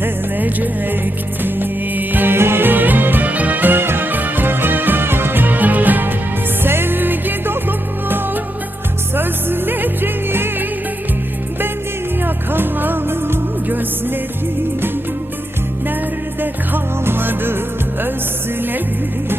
sevecekti. Sevgi dolu sözleri Beni yakan gözleri. Nerede kalmadı özleri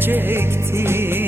gelecekti.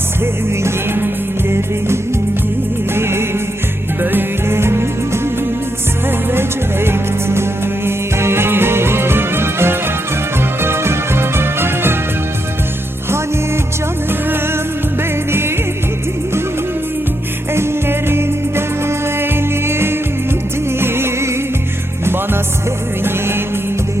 sevgilerimdi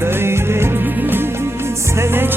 Böyle sevgilerimdi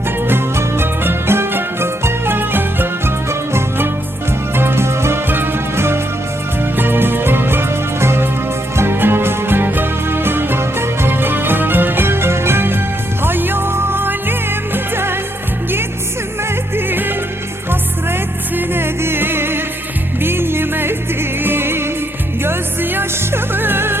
bilmedin Gözyaşımı